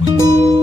Música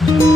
嗯。